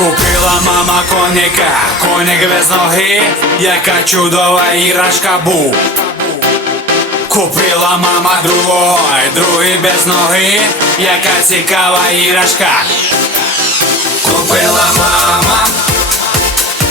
Купила мама коніка, коник без ноги, яка чудова іграшка був. Купила мама другого, другий без ноги, яка цікава іграшка. Купила мама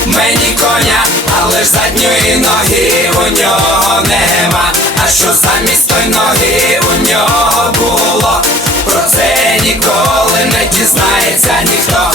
мені коня, але ж задньої ноги у нього нема. А що замість той ноги у нього було? Про це ніколи не дізнається ніхто.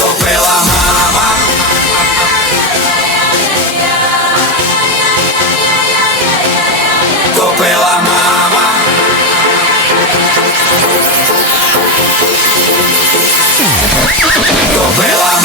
To veľa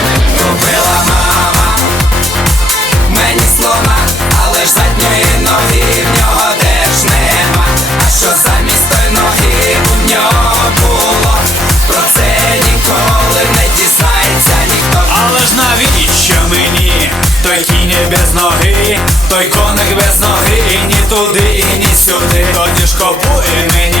той кінь без ноги, той коник без ноги, і ні туди, і ні сюди. Тоді ж копуй мені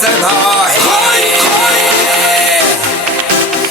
за ноги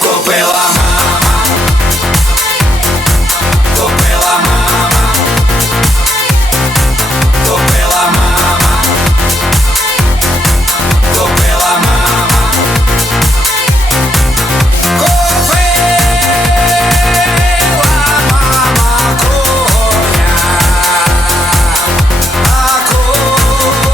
Купила